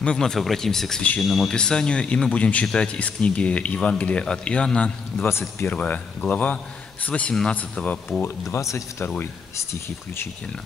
Мы вновь обратимся к Священному Писанию, и мы будем читать из книги Евангелия от Иоанна, 21 глава, с 18 по 22 стихи включительно.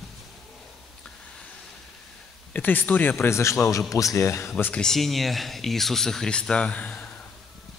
Эта история произошла уже после воскресения Иисуса Христа,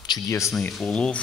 чудесный улов,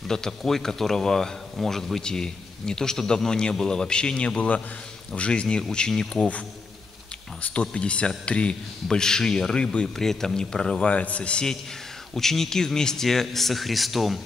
до такой, которого, может быть, и не то, что давно не было, вообще не было в жизни учеников – 153 большие рыбы, при этом не прорывается сеть. Ученики вместе со Христом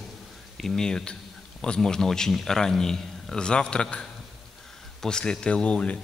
имеют, возможно, очень ранний завтрак после этой ловли.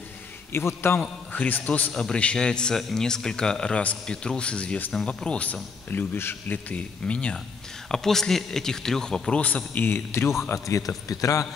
И вот там Христос обращается несколько раз к Петру с известным вопросом «Любишь ли ты меня?». А после этих трех вопросов и трех ответов Петра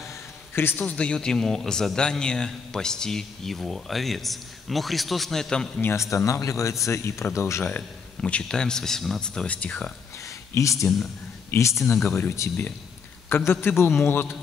Христос дает ему задание пасти его овец – но Христос на этом не останавливается и продолжает. Мы читаем с 18 стиха. «Истинно, истинно говорю тебе, когда ты был молод,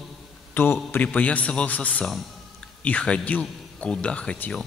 то припоясывался сам и ходил, куда хотел.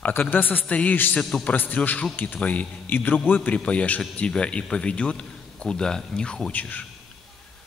А когда состареешься, то прострешь руки твои, и другой припояшет тебя и поведет, куда не хочешь».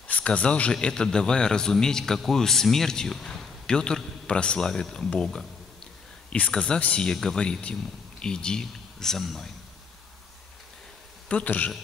Сказал же это, давая разуметь, какую смертью Петр прославит Бога. И, сказав сие, говорит ему, иди за мной. Петр же,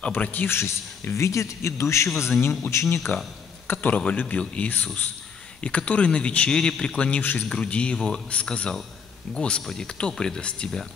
обратившись, видит идущего за ним ученика, которого любил Иисус, и который на вечере, преклонившись к груди его, сказал, «Господи, кто предаст Тебя?»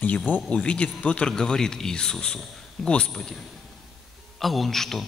Его, увидев, Петр говорит Иисусу, «Господи, а он что?»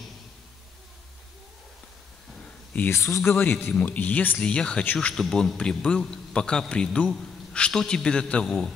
Иисус говорит ему, если я хочу, чтобы он прибыл, пока приду, что тебе до того?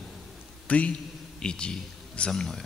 Ты иди за мною.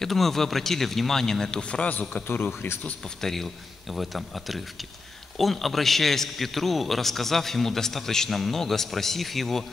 Я думаю, вы обратили внимание на эту фразу, которую Христос повторил в этом отрывке. Он, обращаясь к Петру, рассказав ему достаточно много, спросив его,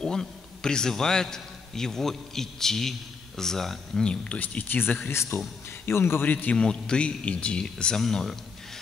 он призывает его идти за ним, то есть идти за Христом. И он говорит ему, ты иди за мною.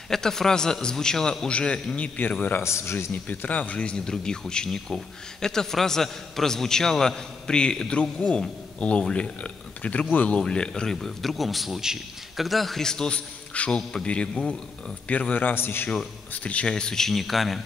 Эта фраза звучала уже не первый раз в жизни Петра, в жизни других учеников. Эта фраза прозвучала при другом ловле, при другой ловле рыбы, в другом случае. Когда Христос шел по берегу, в первый раз еще встречаясь с учениками,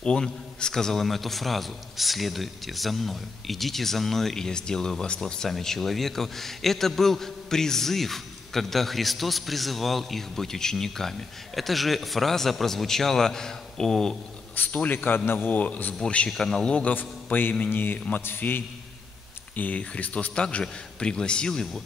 он сказал им эту фразу «Следуйте за мною, идите за мною, и я сделаю вас ловцами человеков». Это был призыв когда Христос призывал их быть учениками. Эта же фраза прозвучала у столика одного сборщика налогов по имени Матфей, и Христос также пригласил его,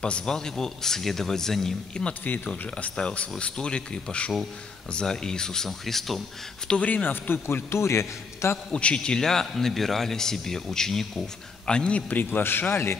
позвал его следовать за ним. И Матфей также оставил свой столик и пошел за Иисусом Христом. В то время, в той культуре, так учителя набирали себе учеников. Они приглашали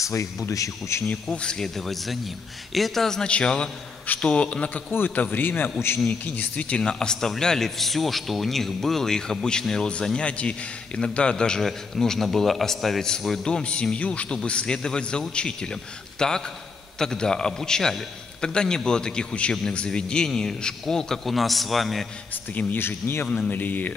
своих будущих учеников следовать за ним. И это означало, что на какое-то время ученики действительно оставляли все, что у них было, их обычный род занятий. Иногда даже нужно было оставить свой дом, семью, чтобы следовать за учителем. Так тогда обучали. Тогда не было таких учебных заведений, школ, как у нас с вами, с таким ежедневным или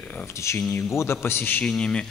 э, в течение года посещениями.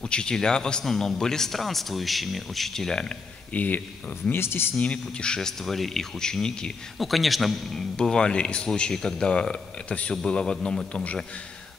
Учителя в основном были странствующими учителями – и вместе с ними путешествовали их ученики. Ну, конечно, бывали и случаи, когда это все было в одном и том же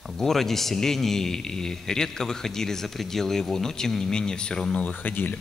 городе, селении, и редко выходили за пределы его, но тем не менее все равно выходили.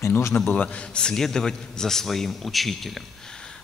И нужно было следовать за своим учителем.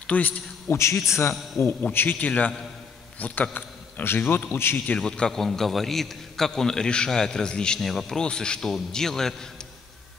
То есть учиться у учителя, вот как живет учитель, вот как он говорит, как он решает различные вопросы, что он делает,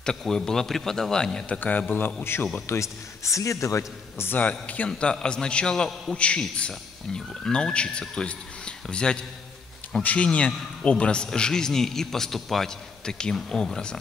Такое было преподавание, такая была учеба. То есть следовать за кем-то означало учиться у него, научиться, то есть взять учение, образ жизни и поступать таким образом.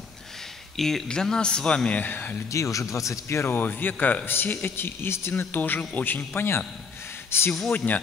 И для нас с вами, людей уже 21 века, все эти истины тоже очень понятны. Сегодня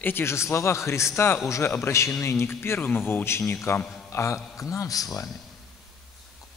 эти же слова Христа уже обращены не к первым его ученикам, а к нам с вами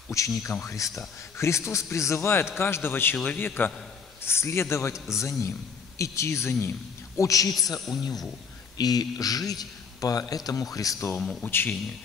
ученикам Христа. Христос призывает каждого человека следовать за Ним, идти за Ним, учиться у Него и жить по этому Христовому учению.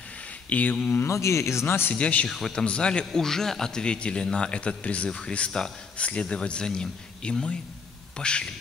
И многие из нас, сидящих в этом зале, уже ответили на этот призыв Христа следовать за Ним. И мы пошли.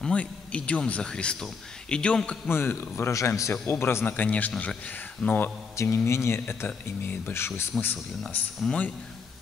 Мы идем за Христом. Идем, как мы выражаемся, образно, конечно же, но тем не менее это имеет большой смысл для нас. Мы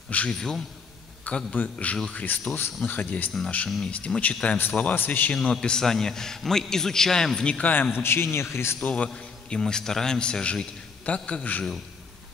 живем, как бы жил Христос, находясь на нашем месте. Мы читаем слова Священного Писания, мы изучаем, вникаем в учение Христова, и мы стараемся жить так, как жил,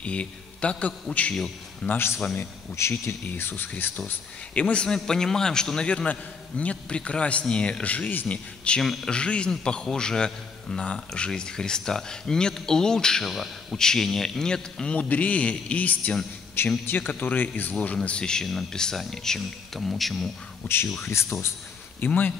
и так, как учил наш с вами Учитель Иисус Христос. И мы с вами понимаем, что, наверное, нет прекраснее жизни, чем жизнь, похожая на жизнь Христа. Нет лучшего учения, нет мудрее истин, чем те, которые изложены в Священном Писании, чем тому, чему учил Христос. И мы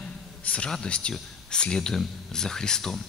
с радостью следуем за Христом.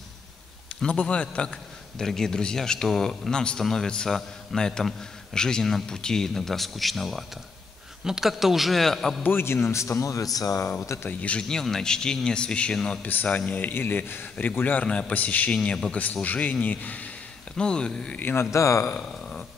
Но бывает так, дорогие друзья, что нам становится на этом жизненном пути иногда скучновато – ну, как-то уже обыденным становится вот это ежедневное чтение Священного Писания или регулярное посещение богослужений. Ну, иногда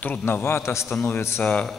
трудновато становится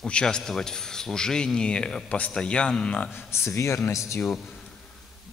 участвовать в служении постоянно, с верностью.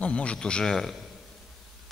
Ну, может, уже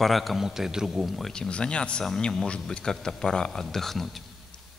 пора кому-то и другому этим заняться, а мне, может быть, как-то пора отдохнуть.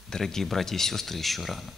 Дорогие братья и сестры, еще рано.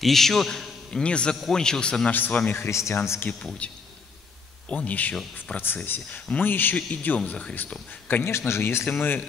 Еще не закончился наш с вами христианский путь. Он еще в процессе. Мы еще идем за Христом. Конечно же, если мы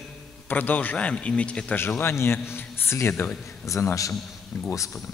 продолжаем иметь это желание следовать за нашим Господом.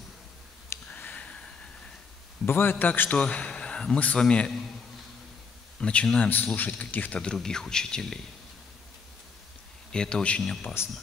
Бывает так, что мы с вами начинаем слушать каких-то других учителей. И это очень опасно.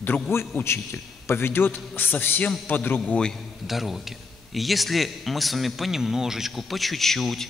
Другой учитель поведет совсем по другой дороге. И если мы с вами понемножечку, по чуть-чуть,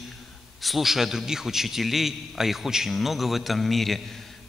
слушая других учителей, а их очень много в этом мире,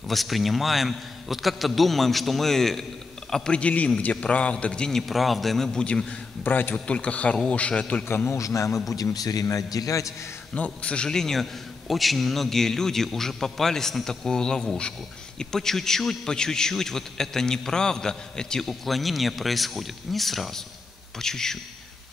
воспринимаем, вот как-то думаем, что мы определим, где правда, где неправда, и мы будем брать вот только хорошее, только нужное, мы будем все время отделять. Но, к сожалению, очень многие люди уже попались на такую ловушку – и по чуть-чуть, по чуть-чуть вот эта неправда, эти уклонения происходят. Не сразу, по чуть-чуть.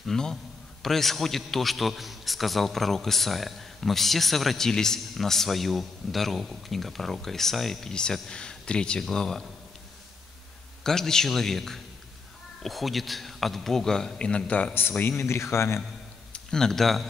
Но происходит то, что сказал пророк Исаия. Мы все совратились на свою дорогу. Книга пророка Исаии, 53 глава. Каждый человек уходит от Бога иногда своими грехами, иногда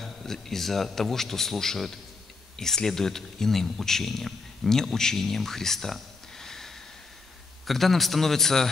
из-за того, что слушают и следуют иным учениям, не учением Христа – когда нам становится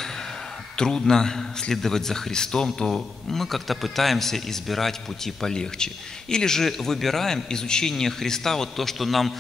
трудно следовать за Христом, то мы как-то пытаемся избирать пути полегче. Или же выбираем изучение Христа, вот то, что нам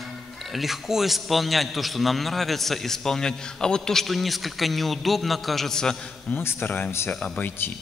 легко исполнять, то, что нам нравится исполнять, а вот то, что несколько неудобно кажется, мы стараемся обойти.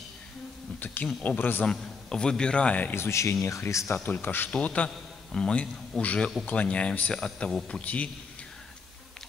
Но таким образом, выбирая изучение Христа только что-то, мы уже уклоняемся от того пути,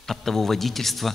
от того водительства,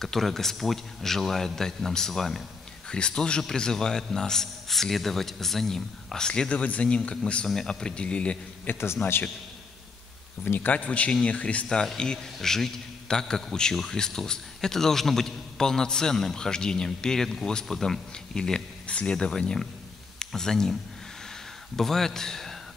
которое Господь желает дать нам с вами. Христос же призывает нас следовать за Ним. А следовать за Ним, как мы с вами определили, это значит вникать в учение Христа и жить так, как учил Христос. Это должно быть полноценным хождением перед Господом или следованием за Ним. Бывает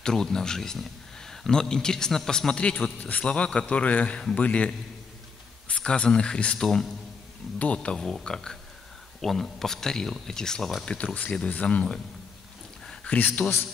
трудно в жизни. Но интересно посмотреть вот слова, которые были сказаны Христом до того, как он повторил эти слова Петру, следуй за мной. Христос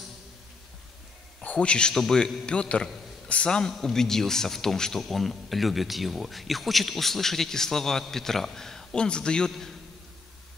хочет, чтобы Петр сам убедился в том, что он любит его, и хочет услышать эти слова от Петра. Он задает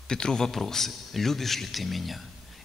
Петру вопросы. «Любишь ли ты меня?»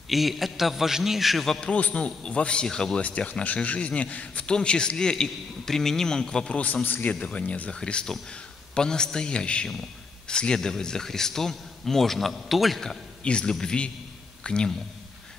И это важнейший вопрос ну, во всех областях нашей жизни, в том числе и применимым к вопросам следования за Христом. По-настоящему – следовать за Христом можно только из любви к Нему.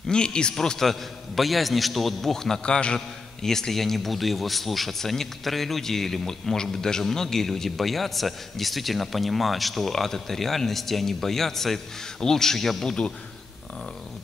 Не из просто боязни, что вот Бог накажет, если я не буду Его слушаться. Некоторые люди, или, может быть, даже многие люди боятся, действительно понимают, что ад – это реальность, и они боятся. Лучше я буду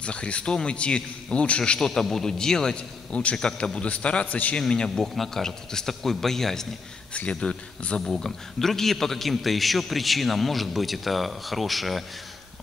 за Христом идти, лучше что-то буду делать, лучше как-то буду стараться, чем меня Бог накажет. Вот из такой боязни – следуют за Богом. Другие по каким-то еще причинам, может быть, это хорошее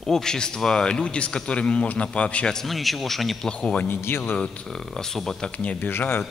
общество, люди, с которыми можно пообщаться. Ну ничего ж они плохого не делают, особо так не обижают,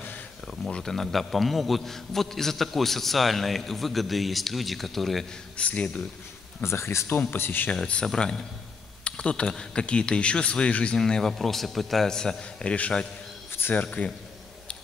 может иногда помогут. Вот из-за такой социальной выгоды есть люди, которые следуют за Христом, посещают собрания. Кто-то какие-то еще свои жизненные вопросы пытается решать в церкви.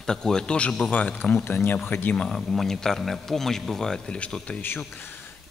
Такое тоже бывает, кому-то необходима гуманитарная помощь бывает или что-то еще,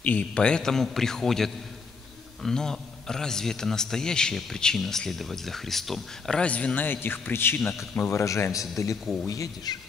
и поэтому приходят. Но разве это настоящая причина следовать за Христом? Разве на этих причинах, как мы выражаемся, далеко уедешь?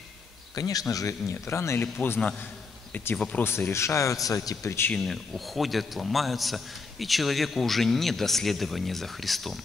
Конечно же нет. Рано или поздно эти вопросы решаются, эти причины уходят, ломаются, и человеку уже не до следования за Христом.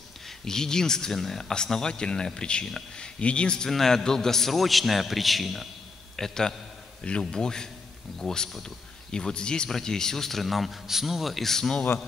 Единственная основательная причина, единственная долгосрочная причина – это любовь к Господу. И вот здесь, братья и сестры, нам снова и снова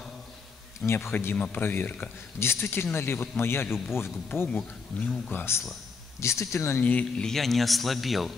необходима проверка. Действительно ли вот моя любовь к Богу не угасла? Действительно ли, ли я не ослабел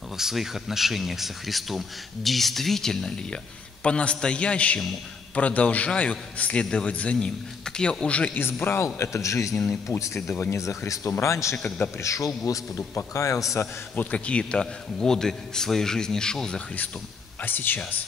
в своих отношениях со Христом? Действительно ли я по-настоящему продолжаю следовать за Ним. Как я уже избрал этот жизненный путь следования за Христом раньше, когда пришел к Господу, покаялся, вот какие-то годы своей жизни шел за Христом. А сейчас?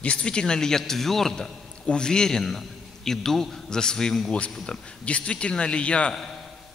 Действительно ли я твердо, уверенно иду за своим Господом? Действительно ли я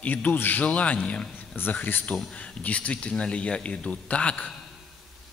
иду с желанием за Христом? Действительно ли я иду так,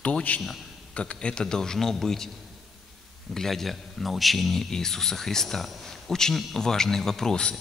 точно, как это должно быть глядя на учение Иисуса Христа. Очень важные вопросы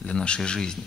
для нашей жизни.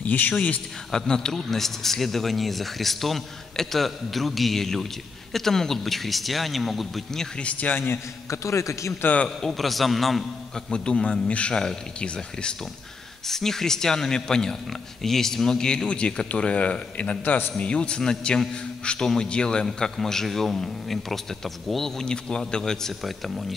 Еще есть одна трудность следования за Христом – это другие люди. Это могут быть христиане, могут быть не христиане, которые каким-то образом нам, как мы думаем, мешают идти за Христом – с нехристианами понятно. Есть многие люди, которые иногда смеются над тем, что мы делаем, как мы живем. Им просто это в голову не вкладывается, поэтому они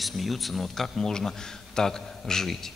смеются. Но вот как можно так жить?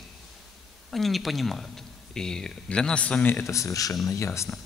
Они не понимают. И для нас с вами это совершенно ясно.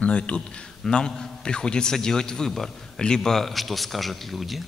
Но и тут нам приходится делать выбор. Либо что скажут люди,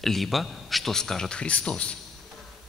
либо что скажет Христос.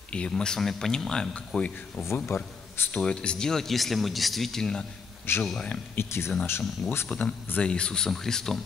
И мы с вами понимаем, какой выбор стоит сделать, если мы действительно желаем идти за нашим Господом, за Иисусом Христом.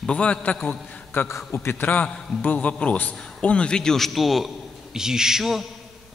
Бывает так, как у Петра был вопрос. Он увидел, что еще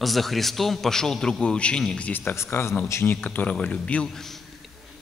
за Христом пошел другой ученик, здесь так сказано, ученик, которого любил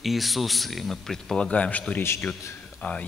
Иисус, и мы предполагаем, что речь идет о,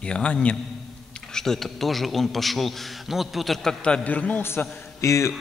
Иоанне, что это тоже он пошел. Но вот Петр как-то обернулся, и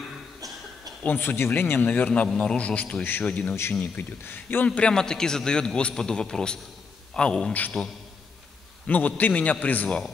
он с удивлением, наверное, обнаружил, что еще один ученик идет. И он прямо-таки задает Господу вопрос, а он что? Ну вот ты меня призвал,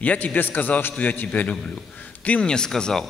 я тебе сказал, что я тебя люблю. Ты мне сказал,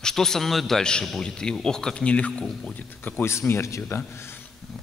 что со мной дальше будет, и ох, как нелегко будет, какой смертью, да,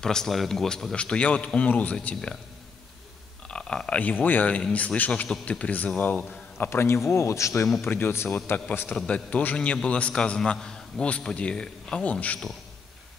прославят Господа, что я вот умру за тебя. А, а его я не слышал, чтобы ты призывал, а про него, вот, что ему придется вот так пострадать, тоже не было сказано. Господи, а он что?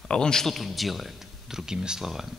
А он что тут делает, другими словами?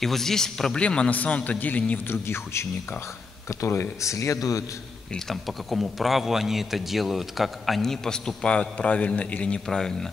И вот здесь проблема на самом-то деле не в других учениках, которые следуют, или там по какому праву они это делают, как они поступают правильно или неправильно.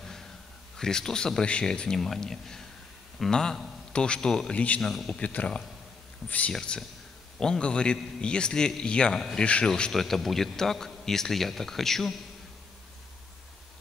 Христос обращает внимание на то, что лично у Петра в сердце. Он говорит, если я решил, что это будет так, если я так хочу,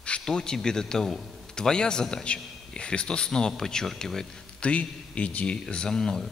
что тебе до того? Твоя задача, и Христос снова подчеркивает, ты иди за мною.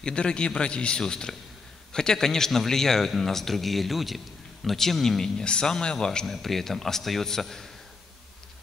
И, дорогие братья и сестры, хотя, конечно, влияют на нас другие люди, но тем не менее, самое важное при этом остается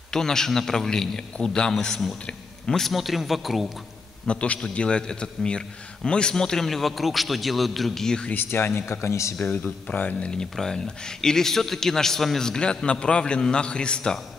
то наше направление, куда мы смотрим. Мы смотрим вокруг, на то, что делает этот мир. Мы смотрим ли вокруг, что делают другие христиане, как они себя ведут правильно или неправильно. Или все-таки наш с вами взгляд направлен на Христа –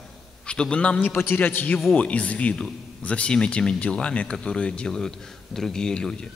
чтобы нам не потерять Его из виду за всеми теми делами, которые делают другие люди.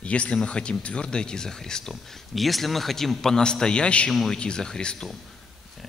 Если мы хотим твердо идти за Христом, если мы хотим по-настоящему идти за Христом,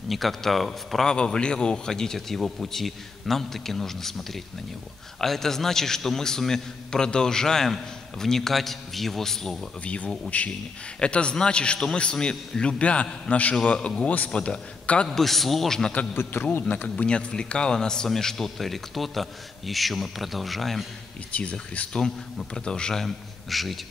не как-то вправо, влево уходить от Его пути. Нам таки нужно смотреть на Него. А это значит, что мы с вами продолжаем вникать в Его Слово, в Его учение. Это значит, что мы с вами, любя нашего Господа, как бы сложно, как бы трудно, как бы не отвлекало нас с вами что-то или кто-то, еще мы продолжаем идти за Христом, мы продолжаем жить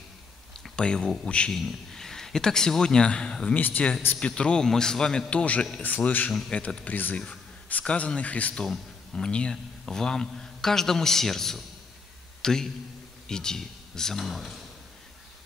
по Его учению. Итак, сегодня вместе с Петром мы с вами тоже слышим этот призыв, сказанный Христом мне, вам, каждому сердцу. Ты иди за мной.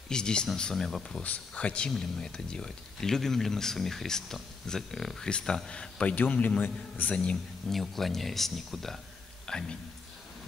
И здесь нам с вами вопрос, хотим ли мы это делать, любим ли мы с вами Христа, э, Христа, пойдем ли мы за Ним, не уклоняясь никуда. Аминь.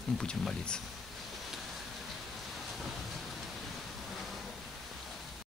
Мы будем молиться.